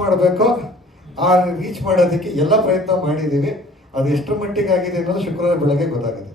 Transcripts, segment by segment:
ಮಾಡಬೇಕು? ಆ ರೀಚ್ ಮಾಡೋದಕ್ಕೆ ಎಲ್ಲ ಪ್ರಯತ್ನ ಮಾಡಿದ್ದೀವಿ. ಅದು ಎಷ್ಟು ಮಟ್ಟಿಗೆ ಆಗಿದೆ ಅನ್ನೋದು ಶುಕ್ರವಾರ ಬೆಳಗ್ಗೆ ಗೊತ್ತಾಗಿದೆ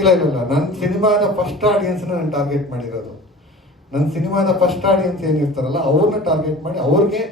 ಇಲ್ಲ ಇಲ್ಲ ಇಲ್ಲ. ನನ್ನ ಸಿನಿಮಾದ ಫಸ್ಟ್ ಆಡಿಯನ್ಸ್ನ ನಾನು ಟಾರ್ಗೆಟ್ ಮಾಡಿರೋದು. ನನ್ನ ಸಿನಿಮಾದ ಫಸ್ಟ್ ಆಡಿಯನ್ಸ್ ಏನಿರ್ತಾರಲ್ಲ ಅವ್ರನ್ನ ಟಾರ್ಗೆಟ್ ಮಾಡಿ, ಅವ್ರಿಗೆ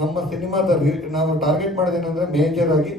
ನಮ್ಮ ಸಿನಿಮಾದ ನಾವು ಟಾರ್ಗೆಟ್ ಮಾಡೋದೇನೆಂದರೆ ಮೇಜರ್ ಆಗಿ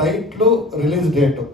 ಟೈಟ್ಲು ರಿಲೀಸ್ ಡೇಟು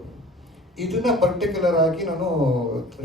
ಇದನ್ನ ಪರ್ಟಿಕ್ಯುಲರ್ ಆಗಿ ನಾನು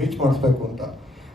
ರೀಚ್ ಮಾಡಿಸ್ಬೇಕು ಅಂತ.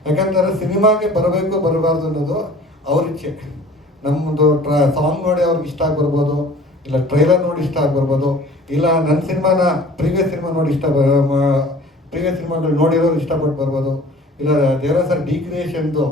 ಯಾಕಂದ್ರೆ ಸಿನಿಮಾಗೆ ಬರಬೇಕು, ಬರಬಾರ್ದು ಅನ್ನೋದು ಅವ್ರ ಇಚ್ಛೆ. ನಮ್ಮದು ಟ್ರ ಸಾಂಗ್ ನೋಡಿ ಅವ್ರಿಗೆ ಇಷ್ಟ ಆಗಿ ಬರ್ಬೋದು ಇಲ್ಲ ಟ್ರೈಲರ್ ನೋಡಿ ಇಷ್ಟ ಆಗಿ ಬರ್ಬೋದು ಇಲ್ಲ ನನ್ನ ಸಿನಿಮಾನ ಪ್ರೀವಿಯಸ್ ಸಿನಿಮಾ ನೋಡಿ ಇಷ್ಟ ಪ್ರೀವಿಯಸ್ ಸಿನಿಮಾಗಳು ನೋಡಿರೋರು ಇಷ್ಟಪಟ್ಟು ಬರ್ಬೋದು, ಇಲ್ಲ ದೇವರ ಸರ್ ಡಿ ಕ್ರಿಯೇಷನ್ದು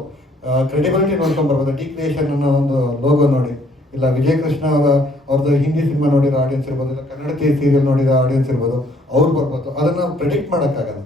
ಕ್ರೆಡಿಬಿಲಿಟಿ ನೋಡ್ಕೊಂಡು ಬರ್ಬೋದು ಡಿ ಕ್ರಿಯೇಷನ್ ಅನ್ನೋ ಒಂದು ಲೋಗೋ ನೋಡಿ, ಇಲ್ಲ ವಿಜಯ ಕೃಷ್ಣ ಅವರ, ಅವ್ರದ್ದು ಹಿಂದಿ ಸಿನಿಮಾ ನೋಡಿರೋ ಆಡಿಯನ್ಸ್ ಇರ್ಬೋದು, ಇಲ್ಲ ಕನ್ನಡ ಕನ್ನಡತಿ ಸೀರಿಯಲ್ ನೋಡಿರೋ ಆಡಿಯನ್ಸ್ ಇರ್ಬೋದು, ಅವ್ರು ಬರ್ಬೋದು, ಅದನ್ನು ಪ್ರಿಡಿಕ್ಟ್ ಮಾಡೋಕ್ಕಾಗಲ್ಲ.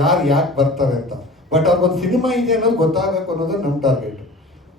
ಯಾರು ಯಾಕೆ ಬರ್ತಾರೆ ಅಂತ. ಬಟ್ ಅವ್ರಿಗೊಂದು ಸಿನಿಮಾ ಇದೆ ಅನ್ನೋದು ಗೊತ್ತಾಗಬೇಕು ಅನ್ನೋದು ನಮ್ಮ ಟಾರ್ಗೆಟ್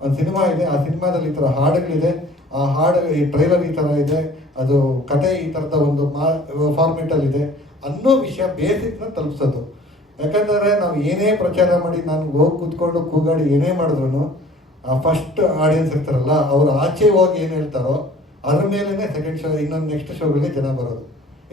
ಒಂದು ಸಿನಿಮಾ ಇದೆ, ಆ ಸಿನಿಮಾದಲ್ಲಿ ಈ ಥರ ಹಾಡುಗಳಿದೆ, ಆ ಹಾಡು, ಈ ಟ್ರೈಲರ್ ಈ ಥರ ಇದೆ, ಅದು ಕತೆ ಈ ಥರದ ಒಂದು ಮಾ ಫಾರ್ಮೇಟಲ್ಲಿದೆ ಅನ್ನೋ ವಿಷಯ ಬೇಸಿಕ್ನ ತಲುಪಿಸೋದು. ಯಾಕಂದರೆ ನಾವು ಏನೇ ಪ್ರಚಾರ ಮಾಡಿ ನಾನು ಹೋಗಿ ಕೂತ್ಕೊಂಡು ಕೂಗಾಡಿ ಏನೇ ಮಾಡಿದ್ರು ಆ ಫಸ್ಟ್ ಆಡಿಯನ್ಸ್ ಇರ್ತಾರಲ್ಲ, ಅವ್ರು ಆಚೆ ಹೋಗಿ ಏನು ಹೇಳ್ತಾರೋ, ಅದ್ರ ಮೇಲೇ ಸೆಕೆಂಡ್ ಶೋ ಇನ್ನೊಂದು ನೆಕ್ಸ್ಟ್ ಶೋಗಳಿಗೆ ಜನ ಬರೋದು.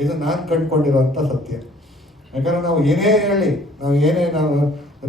ಇದು ನಾನು ಕಂಡುಕೊಂಡಿರೋಂಥ ಸತ್ಯ. ಯಾಕಂದರೆ ನಾವು ಏನೇ ಹೇಳಿ, ನಾವು ಏನೇ, ನಾವು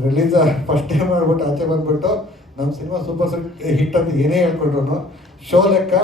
ರಿಲೀಸ್ ಫಸ್ಟ್ ಟೈಮ್ ಮಾಡ್ಬಿಟ್ಟು ಆಚೆ ಬಂದ್ಬಿಟ್ಟು ನಮ್ಮ ಸಿನಿಮಾ ಸೂಪರ್ ಹಿಟ್ ಅಂತ ಏನೇ ಹೇಳ್ಕೊಂಡ್ರು ಶೋ ಲೆಕ್ಕ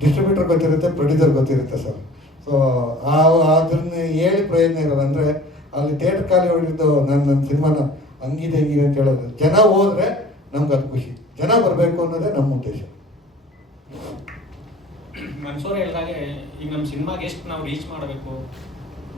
ಡಿಸ್ಟ್ರಿಬ್ಯೂಟರ್ ಗೊತ್ತಿರುತ್ತೆ ಪ್ರೊಡ್ಯೂಸರ್ ಗೊತ್ತಿರುತ್ತೆ ಸರ್ ಸೊ ಆ, ಅದನ್ನ ಹೇಳಿ ಪ್ರಯೋಜನ ಇರೋದು ಅಂದರೆ ಅಲ್ಲಿ ಥಿಯೇಟರ್ ಖಾಲಿ ಹೊಡಿದ್ದು ನನ್ನ ನನ್ನ ಸಿನಿಮಾನ ಹಂಗಿದೆ ಹಂಗಿದೆ ಅಂತ ಹೇಳೋದು. ಜನ ಹೋದ್ರೆ ನಮ್ಗೆ ಅದು ಖುಷಿ. ಜನ ಬರಬೇಕು ಅನ್ನೋದೇ ನಮ್ಮ ಉದ್ದೇಶ. ಮನ್ಸೂರ್ ಹೇಳಿದಾಗೆ ಈಗ ನಮ್ಮ ಸಿನಿಮಾಗೆ ಎಷ್ಟು ನಾವು ರೀಚ್ ಮಾಡಬೇಕು?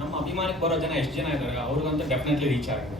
ನಮ್ಮ ಅಭಿಮಾನಕ್ಕೆ ಬರೋ ಜನ ಎಷ್ಟು ಜನ ಇದ್ದಾರೆ ಅವ್ರಿಗಂತೂ ಡೆಫಿನೆಟ್ಲಿ ರೀಚ್ ಆಗಿದೆ.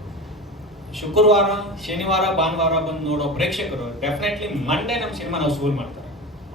ಶುಕ್ರವಾರ, ಶನಿವಾರ, ಭಾನುವಾರ ಬಂದು ನೋಡೋ ಪ್ರೇಕ್ಷಕರು ಡೆಫಿನೆಟ್ಲಿ ಮಂಡೇ ನಮ್ಮ ಸಿನಿಮಾ ನಾವು ಸೂಲ್ ಮಾಡ್ತಾರೆ.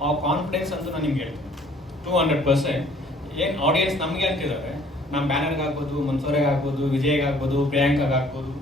ಆ ಕಾನ್ಫಿಡೆನ್ಸ್ ಅಂತೂ ನಾನು ನಿಮ್ಗೆ ಹೇಳ್ತೀನಿ. ಟೂ ಹಂಡ್ರೆಡ್ ಪರ್ಸೆಂಟ್ ಏನು ಆಡಿಯನ್ಸ್ ನಮಗೆ ಅಂತಿದ್ದಾರೆ ನಮ್ಮ ಬ್ಯಾನರ್ಗೆ ಆಗ್ಬೋದು ಮನ್ಸೋರೆಗೆ ಆಗ್ಬೋದು ವಿಜಯ್ಗೆ ಆಗ್ಬೋದು ಪ್ರಿಯಾಂಕಾಗೆ ಆಗ್ಬೋದು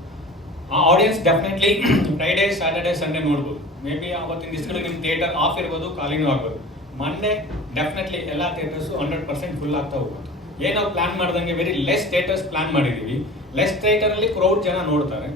ಆ audience definitely Friday Saturday Sunday ನೋಡ್ಬೋದು. ಮೇ ಬಿ ಅವತ್ತಿನ ದಿವಸಗಳು ನಿಮ್ಮ ಥಿಯೇಟರ್ ಆಫ್ ಇರ್ಬೋದು, ಖಾಲಿನೂ ಆಗ್ಬೋದು. ಮಂಡೇ ಡೆಫಿನೆಟ್ಲಿ ಎಲ್ಲ ಥಿಯೇಟರ್ಸು ಹಂಡ್ರೆಡ್ ಪರ್ಸೆಂಟ್ ಫುಲ್ ಆಗ್ತಾ ಹೋಗ್ಬೋದು ಏನೋ ಪ್ಲಾನ್ ಮಾಡ್ದಂಗೆ ವೆರಿ ಲೆಸ್ ಥಿಯೇಟರ್ಸ್ ಪ್ಲಾನ್ ಮಾಡಿದ್ದೀವಿ. ಲೆಸ್ ಥಿಯೇಟರಲ್ಲಿ ಕ್ರೌಡ್ ಜನ ನೋಡ್ತಾರೆ.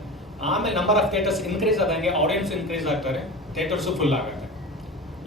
ಆಮೇಲೆ ನಂಬರ್ ಆಫ್ ಥಿಯೇಟರ್ಸ್ ಇನ್ಕ್ರೀಸ್ ಆದಂಗೆ ಆಡಿಯನ್ಸ್ ಇನ್ಕ್ರೀಸ್ ಆಗ್ತಾರೆ ಥಿಯೇಟರ್ಸು ಫುಲ್ ಆಗುತ್ತೆ.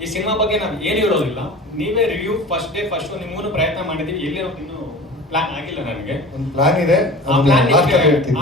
ಈ ಸಿನಿಮಾ ಬಗ್ಗೆ ನಾವು ಏನು ಇರೋದಿಲ್ಲ ನೀವೇ ರಿವ್ಯೂ ಫಸ್ಟ್ ಡೇ ಫಸ್ಟ್ ನಿಮ್ಮನ್ನು ಪ್ರಯತ್ನ ಮಾಡಿದ್ದೀವಿ ಎಲ್ಲಿರೋ ಇನ್ನು ಪ್ಲಾನ್ ಆಗಿಲ್ಲ ನನಗೆ. ಒಂದು ಪ್ಲಾನ್ ಇದೆ ಆ ಪ್ಲಾನ್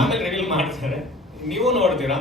ಆಮೇಲೆ ರಿವೀಲ್ ಮಾಡ್ತಾರೆ. ನೀವು ನೋಡ್ತೀರಾ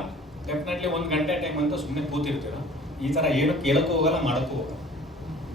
ಡೆಫಿನೆಟ್ಲಿ ಒಂದು ಗಂಟೆ ಟೈಮ್ ಅಂತ ಸುಮ್ಮನೆ ಕೂತಿರ್ತೀರಾ. ಈ ತರ ಏನು ಕೇಳಕ್ಕೂ ಹೋಗಲ್ಲ ಮಾಡಕ್ಕೂ ಹೋಗಲ್ಲ.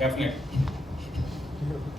ಡೆಫಿನೆಟ್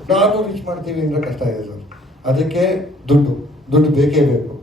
ನಾನು ರೀಚ್ ಮಾಡ್ತೀವಿ ಅಂದ್ರೆ ಕಷ್ಟ ಇದೆ ಸರ್. ಅದಕ್ಕೆ ದುಡ್ಡು ದುಡ್ಡು ಬೇಕೇ ಬೇಕು.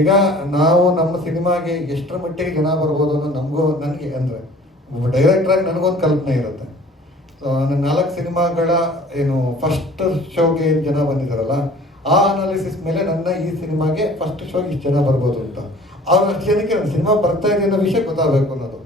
ಈಗ ನಾವು ನಮ್ಮ ಸಿನಿಮಾಗೆ ಎಷ್ಟರ ಮಟ್ಟಿಗೆ ಜನ ಬರ್ಬೋದು ಅನ್ನೋ ನಮಗೂ ನನಗೆ ಅಂದರೆ ಡೈರೆಕ್ಟ್ರಾಗಿ ನನಗೊಂದು ಕಲ್ಪನೆ ಇರುತ್ತೆ. ಸೊ ನನ್ನ ನಾಲ್ಕು ಸಿನಿಮಾಗಳ ಏನು ಫಸ್ಟ್ ಶೋಗೆ ಏನು ಜನ ಬಂದಿದ್ದಾರಲ್ಲ ಆ ಅನಾಲಿಸಿಸ್ ಮೇಲೆ ನನ್ನ ಈ ಸಿನಿಮಾಗೆ ಫಸ್ಟ್ ಶೋಗೆ ಇಷ್ಟು ಜನ ಬರ್ಬೋದು ಅಂತ. ಅವ್ರು ಅಷ್ಟು ಜನಕ್ಕೆ ನನ್ನ ಸಿನಿಮಾ ಬರ್ತಾ ಇದೆ ಅನ್ನೋ ವಿಷಯ ಗೊತ್ತಾಗಬೇಕು ಅನ್ನೋದು.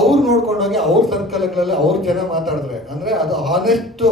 ಅವ್ರು ನೋಡ್ಕೊಂಡೋಗಿ ಅವ್ರ ಸರ್ಕಲ್ಗಳಲ್ಲಿ ಅವ್ರ ಜನ ಮಾತಾಡಿದ್ರೆ, ಅಂದರೆ ಅದು ಆನೆಸ್ಟ್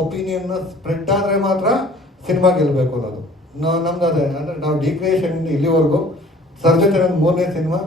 ಒಪಿನಿಯನ್ನ ಸ್ಪ್ರೆಡ್ ಆದರೆ ಮಾತ್ರ ಸಿನಿಮಾ ಗೆಲ್ಲಬೇಕು ಅನ್ನೋದು. ನಾವು ನಮ್ದು ಅದೇ, ಅಂದರೆ ನಾವು ಡಿಕ್ರೇಷನ್ ಇಲ್ಲಿವರೆಗೂ ಸರ್ ಜೊತೆ ನನ್ನ ಮೂರನೇ ಸಿನಿಮಾ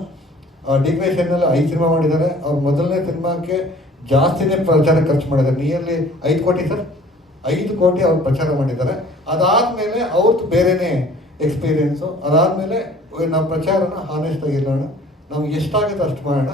ಡಿ ಕ್ರಿಯೇಷನ್ನಲ್ಲಿ ಐದು ಸಿನಿಮಾ ಮಾಡಿದ್ದಾರೆ. ಅವ್ರ ಮೊದಲನೇ ಸಿನಿಮಾಕ್ಕೆ ಜಾಸ್ತಿನೇ ಪ್ರಚಾರ ಖರ್ಚು ಮಾಡಿದ್ದಾರೆ. ನಿಯರ್ಲಿ ಐದು ಕೋಟಿ ಸರ್. ಐದು ಕೋಟಿ ಅವ್ರು ಪ್ರಚಾರ ಮಾಡಿದ್ದಾರೆ. ಅದಾದಮೇಲೆ ಅವ್ರದ್ದು ಬೇರೆನೇ ಎಕ್ಸ್ಪೀರಿಯೆನ್ಸು ಅದಾದಮೇಲೆ ನಾವು ಪ್ರಚಾರನ ಹಾನೆಸ್ಟ್ ಆಗಿರೋಣ ನಮ್ಗೆ ಎಷ್ಟಾಗುತ್ತೆ ಅಷ್ಟು ಮಾಡೋಣ.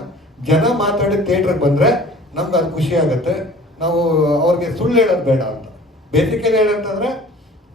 ಜನ ಮಾತಾಡಿ ಥಿಯೇಟ್ರಿಗೆ ಬಂದರೆ ನಮ್ಗೆ ಅದು ಖುಷಿ ಆಗುತ್ತೆ. ನಾವು ಅವ್ರಿಗೆ ಸುಳ್ಳು ಹೇಳೋದು ಬೇಡ ಅಂತ. ಬೇಸಿಕಲಿ ಹೇಳಂತಂದರೆ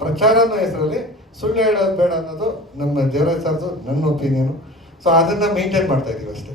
ಪ್ರಚಾರನ ಹೆಸರಲ್ಲಿ ಸುಳ್ಳು ಹೇಳೋದು ಬೇಡ ಅನ್ನೋದು ನಮ್ಮ ದೇವರಾಜ್ ಸರ್ದು, ನನ್ನ ಒಪಿನಿಯನು ಸೊ ಅದನ್ನು ಮೇಂಟೈನ್ ಮಾಡ್ತಾ ಇದೀವಿ ಅಷ್ಟೇ.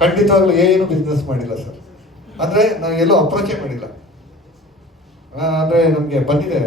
ಖಂಡಿತವಾಗ್ಲೂ ಏನು ಬಿಸ್ನೆಸ್ ಮಾಡಿಲ್ಲ ಸರ್ ಅಂದರೆ ನಾವು ಎಲ್ಲೂ ಅಪ್ರೋಚೇ ಮಾಡಿಲ್ಲ. ಅಂದ್ರೆ ನಮಗೆ ಬಂದಿದೆ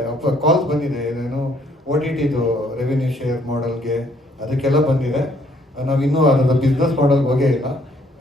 ಕಾಲ್ಸ್ ಬಂದಿದೆ. ಏನೇನು ಓ ಟಿ ಟಿದು ರೆವಿನ್ಯೂ ಶೇರ್ ಮಾಡಲ್ಗೆ ಅದಕ್ಕೆಲ್ಲ ಬಂದಿದೆ. ನಾವು ಇನ್ನೂ ಅದರ ಬಿಸ್ನೆಸ್ ಮಾಡಲ್ಗೆ ಹೋಗೇ ಇಲ್ಲ.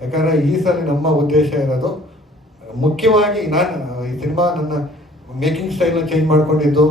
ಯಾಕಂದರೆ ಈ ಸಲ ನಮ್ಮ ಉದ್ದೇಶ ಇರೋದು ಮುಖ್ಯವಾಗಿ ನಾನು, ಈ ಸಿನಿಮಾ ನನ್ನ ಮೇಕಿಂಗ್ ಸ್ಟೈಲ್ನ ಚೇಂಜ್ ಮಾಡ್ಕೊಂಡಿದ್ದು,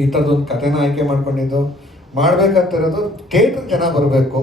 ಈ ಥರದೊಂದು ಕಥೆನ ಆಯ್ಕೆ ಮಾಡ್ಕೊಂಡಿದ್ದು, ಮಾಡಬೇಕಂತಿರೋದು ಥಿಯೇಟ್ರ್ ಜನ ಬರಬೇಕು.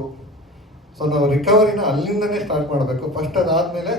ಸೊ ನಾವು ರಿಕವರಿನ ಅಲ್ಲಿಂದನೇ ಸ್ಟಾರ್ಟ್ ಮಾಡಬೇಕು. ಫಸ್ಟ್ ಅದಾದಮೇಲೆ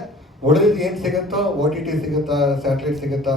ಉಳಿದಿದ್ದು ಏನು ಸಿಗುತ್ತೋ ಓ ಟಿ ಟಿ ಸಿಗುತ್ತಾ, ಸ್ಯಾಟಲೈಟ್ ಸಿಗುತ್ತಾ,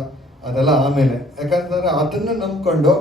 ಅದೆಲ್ಲ ಆಮೇಲೆ. ಯಾಕಂತಂದರೆ ಅದನ್ನು ನಂಬ್ಕೊಂಡು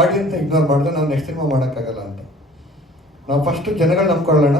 ಆಡಿಯನ್ಸ್ ಇಗ್ನೋರ್ ಮಾಡಿದ್ರೆ ನಾವು ನೆಕ್ಸ್ಟ್ ಸಿನಿಮಾ ಮಾಡೋಕ್ಕಾಗಲ್ಲ ಅಂತ. ನಾವು ಫಸ್ಟ್ ಜನಗಳು ನಂಬ್ಕೊಳ್ಳೋಣ.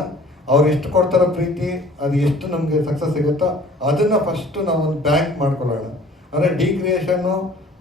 ಅವ್ರು ಎಷ್ಟು ಕೊಡ್ತಾರೋ ಪ್ರೀತಿ, ಅದು ಎಷ್ಟು ನಮಗೆ ಸಕ್ಸಸ್ ಸಿಗುತ್ತೋ, ಅದನ್ನು ಫಸ್ಟು ನಾವು ಒಂದು ಬ್ಯಾಂಕ್ ಮಾಡ್ಕೊಳ್ಳೋಣ. ಅಂದರೆ ಡಿ ಕ್ರಿಯೇಷನ್ನು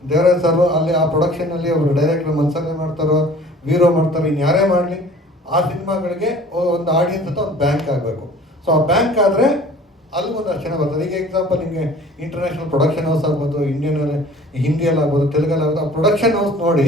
ದೇವರಾಜ್ ಸರ್ ಅಲ್ಲಿ ಆ ಪ್ರೊಡಕ್ಷನಲ್ಲಿ ಅವರು ಡೈರೆಕ್ಟರ್ ಮನ್ಸಂಗ ಮಾಡ್ತಾರೋ ವೀರೋ ಮಾಡ್ತಾರೋ ಇನ್ಯಾರೇ ಮಾಡಲಿ, ಆ ಸಿನಿಮಾಗಳಿಗೆ ಒಂದು ಆಡಿಯನ್ಸ್ ಅಂತ ಒಂದು ಬ್ಯಾಂಕ್ ಆಗಬೇಕು. ಸೊ ಆ ಬ್ಯಾಂಕ್ ಆದರೆ ಅಲ್ಲಿ ಒಂದು ಜನ ಬರ್ತದೆ. ಈಗ ಎಕ್ಸಾಂಪಲ್ ನಿಮಗೆ ಇಂಟರ್ನ್ಯಾಷನಲ್ ಪ್ರೊಡಕ್ಷನ್ ಹೌಸ್ ಆಗ್ಬೋದು ಇಂಡಿಯನ್ ಹಿಂದಿಯಲ್ಲಿ ಆಗ್ಬೋದು ತೆಲುಗಲ್ಲಿ ಆಗ್ಬೋದು, ಆ ಪ್ರೊಡಕ್ಷನ್ ಹೌಸ್ ನೋಡಿ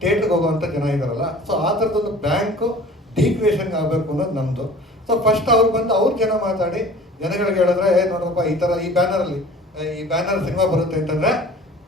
ಥಿಯೇಟ್ರಿಗೆ ಹೋಗುವಂಥ ಜನ ಇದ್ದಾರಲ್ಲ ಸೊ ಆ ಥರದೊಂದು ಬ್ಯಾಂಕು ಡಿಕ್ರಿಯೇಷನ್ಗೆ ಆಗಬೇಕು ಅನ್ನೋದು ನಮ್ಮದು ಸೊ ಫಸ್ಟ್ ಅವ್ರು ಬಂದು ಅವ್ರ ಜನ ಮಾತಾಡಿ, ಜನಗಳಿಗೆ ಹೇಳಿದ್ರೆ, ಏ, ನೋಡಪ್ಪ, ಈ ಥರ ಈ ಬ್ಯಾನರಲ್ಲಿ ಈ ಬ್ಯಾನರ್ ಸಿನಿಮಾ ಬರುತ್ತೆ ಅಂತಂದರೆ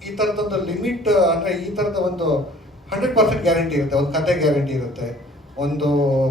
ಈ ಥರದೊಂದು ಲಿಮಿಟ್, ಅಂದರೆ ಈ ಥರದ ಒಂದು ಹಂಡ್ರೆಡ್ ಪರ್ಸೆಂಟ್ ಗ್ಯಾರಂಟಿ ಇರುತ್ತೆ, ಒಂದು ಕತೆ ಗ್ಯಾರಂಟಿ ಇರುತ್ತೆ, ಒಂದು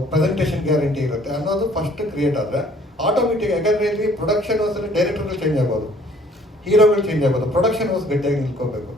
ಪ್ರೆಸೆಂಟೇಷನ್ ಗ್ಯಾರಂಟಿ ಇರುತ್ತೆ ಅನ್ನೋದು ಫಸ್ಟ್ ಕ್ರಿಯೇಟ್ ಆದರೆ ಆಟೋಮೆಟಿಕ್ ಯಾಕಂದರೆ ಇಲ್ಲಿ ಪ್ರೊಡಕ್ಷನ್ ಹೌಸಲ್ಲಿ ಡೈರೆಕ್ಟರ್ಗಳು ಚೇಂಜ್ ಆಗ್ಬೋದು ಹೀರೋಗಳು ಚೇಂಜ್ ಆಗ್ಬೋದು ಪ್ರೊಡಕ್ಷನ್ ಹೌಸ್ ಗಟ್ಟಿಯಾಗಿ ನಿಲ್ಕೋಬೇಕು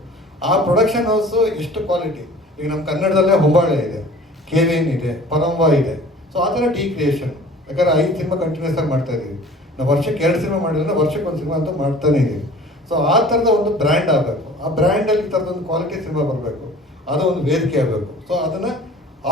ಆ ಪ್ರೊಡಕ್ಷನ್ ಹೌಸು ಎಷ್ಟು ಕ್ವಾಲಿಟಿ ಈಗ ನಮ್ಮ ಕನ್ನಡದಲ್ಲೇ ಹೊಂಬಾಳೆ ಇದೆ ಕೆ ಇದೆ ಪರಂಬ ಇದೆ. ಸೊ ಆ ಥರ ಡಿ ಕ್ರಿಯೇಷನ್ ಯಾಕಂದ್ರೆ ಐದು ಸಿನಿಮಾ ಕಂಟಿನ್ಯೂಸ್ ಆಗಿ ಮಾಡ್ತಾ ಇದ್ದೀವಿ ನಾವು ವರ್ಷಕ್ಕೆ ಎರಡು ಸಿನಿಮಾ ಮಾಡಿದ್ರೆ ವರ್ಷಕ್ಕೆ ಒಂದು ಸಿನಿಮಾ ಅಂತ ಮಾಡ್ತಾನೆ ಇದ್ದೀವಿ ಸೊ ಆ ಥರದ ಒಂದು ಬ್ರ್ಯಾಂಡ್ ಆಗಬೇಕು. ಆ ಬ್ರ್ಯಾಂಡಲ್ಲಿ ಈ ಥರದೊಂದು ಕ್ವಾಲಿಟಿ ಸಿನಿಮಾ ಬರಬೇಕು. ಅದು ಒಂದು ವೇದಿಕೆ ಆಗಬೇಕು. ಸೊ ಅದನ್ನು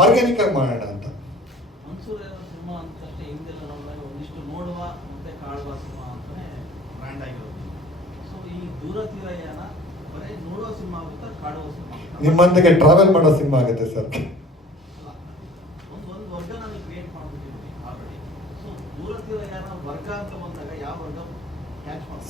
ಆರ್ಗ್ಯಾನಿಕ್ ಆಗಿ ಮಾಡೋಣ ಅಂತ. ಮನ್ಸೂರ್ ಟ್ರಾವೆಲ್ ಮಾಡೋ ಸಿನಿಮಾ ಆಗುತ್ತೆ ನೋಡಿದಾಗ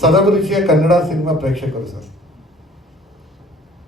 ಸದಭಿರುಚಿಯ ಕನ್ನಡ ಸಿನಿಮಾ ಪ್ರೇಕ್ಷಕರು ಸರ್.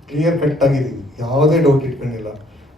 ಕ್ಲಿಯರ್ ಕಟ್ ಆಗಿದ್ದೀವಿ ಯಾವುದೇ ಡೌಟ್ ಇಟ್ಕೊಂಡಿಲ್ಲ.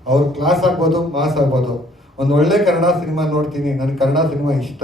ಅವ್ರ ಕ್ಲಾಸ್ ಆಗ್ಬೋದು ಮಾಸ್ ಆಗ್ಬೋದು. ಒಂದು ಒಳ್ಳೆ ಕನ್ನಡ ಸಿನಿಮಾ ನೋಡ್ತೀನಿ, ನನಗೆ ಕನ್ನಡ ಸಿನಿಮಾ ಇಷ್ಟ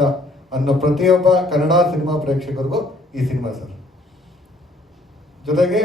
ಅನ್ನೋ ಪ್ರತಿಯೊಬ್ಬ ಕನ್ನಡ ಸಿನಿಮಾ ಪ್ರೇಕ್ಷಕರಿಗೂ ಈ ಸಿನಿಮಾ ಸರ್. ಜೊತೆಗೆ